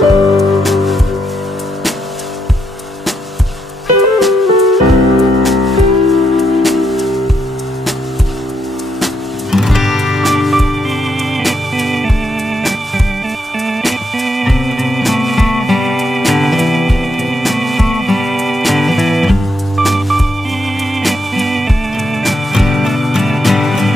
you.